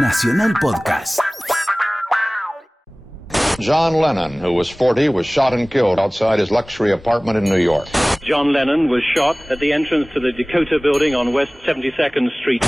Nacional Podcast. John Lennon, who was 40, was shot and killed outside his luxury apartment in New York. John Lennon was shot at the entrance to the Dakota building on West 72nd Street.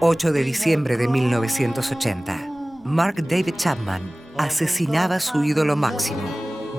8 de diciembre de 1980. Mark David Chapman asesinaba a su ídolo máximo,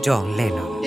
John Lennon.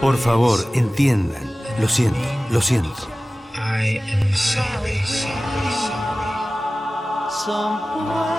Por favor, entiendan. Lo siento, lo siento.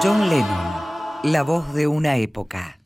John Lennon, la voz de una época.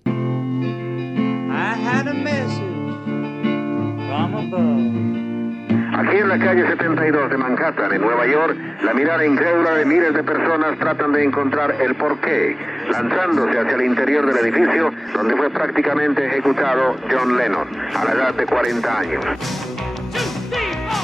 Aquí en la calle 72 de Manhattan, en Nueva York, la mirada incrédula de miles de personas tratan de encontrar el porqué, lanzándose hacia el interior del edificio donde fue prácticamente ejecutado John Lennon, a la edad de 40 años.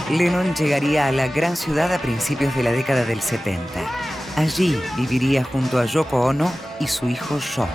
Lennon llegaría a la gran ciudad a principios de la década del 70. Allí viviría junto a Yoko Ono y su hijo John.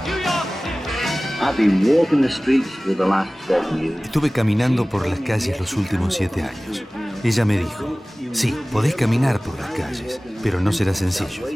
Estuve caminando por las calles los últimos siete años. Ella me dijo, sí, podés caminar por las calles, pero no será sencillo.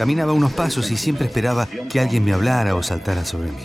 Caminaba unos pasos y siempre esperaba que alguien me hablara o saltara sobre mí.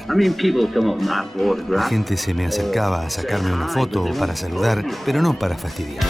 La gente se me acercaba a sacarme una foto o para saludar, pero no para fastidiar.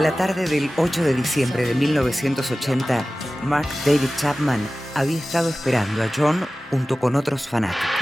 La tarde del 8 de diciembre de 1980, Mark David Chapman había estado esperando a John junto con otros fanáticos.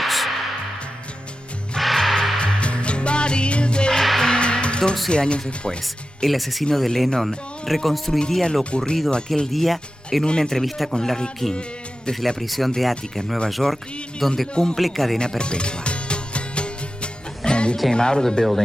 12 años después, el asesino de Lennon reconstruiría lo ocurrido aquel día en una entrevista con Larry King desde la prisión de Attica en Nueva York, donde cumple cadena perpetua.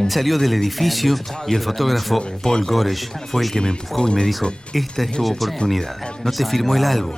Salió del edificio y el fotógrafo Paul Goresh fue el que me empujó y me dijo, esta es tu oportunidad. No te firmó el álbum.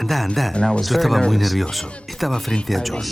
Anda, anda. Yo estaba muy nervioso. Estaba frente a John.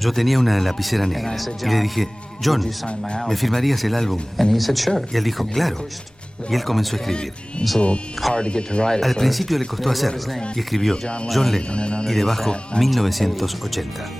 Yo tenía una lapicera negra y le dije, John, ¿me firmarías el álbum? Y él dijo, claro. Y él comenzó a escribir. Al principio le costó hacerlo y escribió John Lennon y debajo 1980.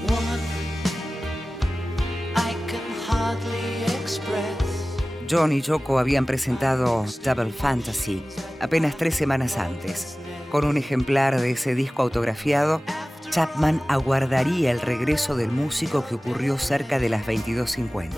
John y Yoko habían presentado Double Fantasy apenas tres semanas antes. Con un ejemplar de ese disco autografiado, Chapman aguardaría el regreso del músico que ocurrió cerca de las 22.50.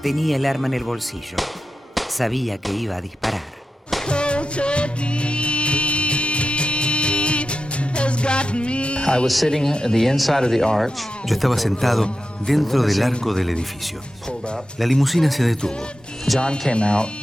Tenía el arma en el bolsillo. Sabía que iba a disparar. Yo estaba sentado dentro del arco del edificio. La limusina se detuvo.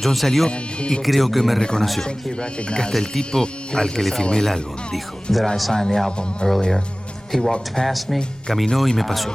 John salió y creo que me reconoció. Acá está el tipo al que le firmé el álbum, dijo. Caminó y me pasó.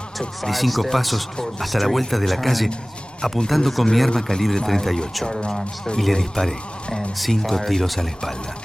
Di cinco pasos hasta la vuelta de la calle, apuntando con mi arma calibre 38. Y le disparé. Cinco tiros a la espalda.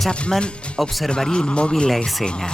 Chapman observaría inmóvil la escena,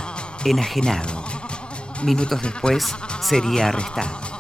enajenado. Minutos después sería arrestado.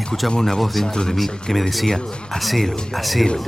Escuchaba una voz dentro de mí que me decía, hacelo, hacelo.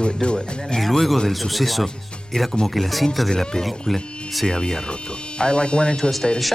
Y luego del suceso, era como que la cinta de la película se había roto.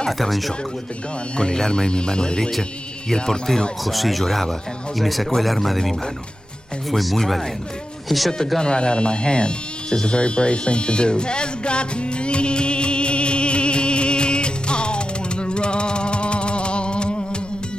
Estaba en shock, con el arma en mi mano derecha y el portero José lloraba y me sacó el arma de mi mano. Fue muy valiente.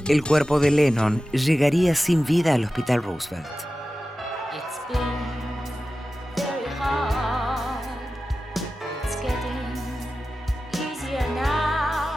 El cuerpo de Lennon llegaría sin vida al Hospital Roosevelt.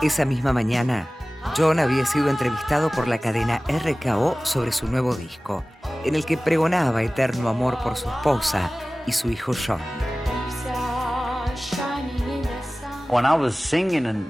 Esa misma mañana, John había sido entrevistado por la cadena RKO sobre su nuevo disco, en el que pregonaba eterno amor por su esposa y su hijo John.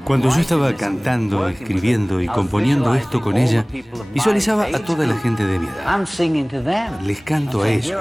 Cuando yo estaba cantando, escribiendo y componiendo esto con ella, visualizaba a toda la gente de mi edad. Les canto a ellos.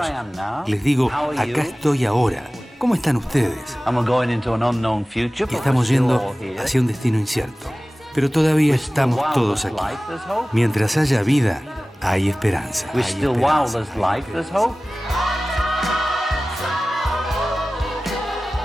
Les digo, acá estoy ahora. ¿Cómo están ustedes? Y estamos yendo hacia un destino incierto. Pero todavía estamos todos aquí. Mientras haya vida, hay esperanza. Hay esperanza.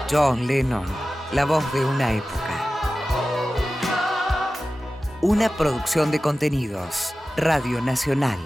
John Lennon, la voz de una época. Una producción de contenidos. Radio Nacional.